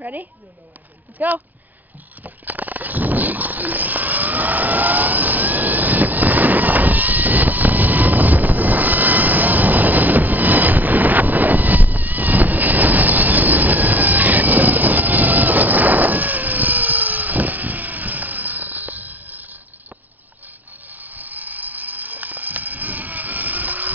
Ready? Let's go.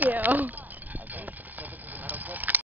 you.